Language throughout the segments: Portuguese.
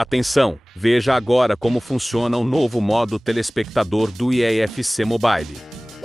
Atenção, veja agora como funciona o novo modo telespectador do IEFC Mobile.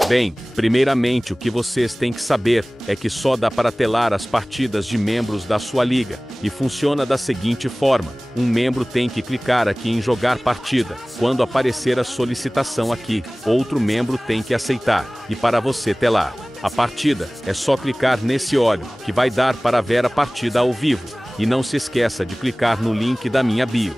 Bem, primeiramente o que vocês têm que saber é que só dá para telar as partidas de membros da sua liga, e funciona da seguinte forma: um membro tem que clicar aqui em jogar partida. Quando aparecer a solicitação aqui, outro membro tem que aceitar, e para você telar a partida, é só clicar nesse óleo, que vai dar para ver a partida ao vivo. E não se esqueça de clicar no link da minha bio,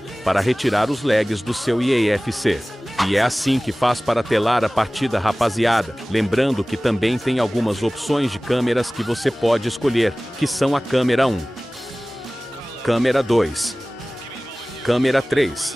para retirar os lags do seu IAFC. E é assim que faz para telar a partida rapaziada, lembrando que também tem algumas opções de câmeras que você pode escolher, que são a câmera 1, câmera 2, câmera 3,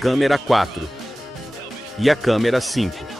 câmera 4 e a câmera 5.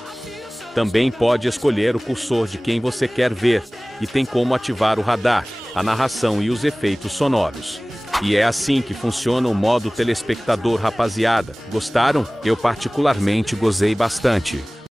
Também pode escolher o cursor de quem você quer ver, e tem como ativar o radar, a narração e os efeitos sonoros. E é assim que funciona o modo telespectador rapaziada. Gostaram? Eu particularmente gozei bastante.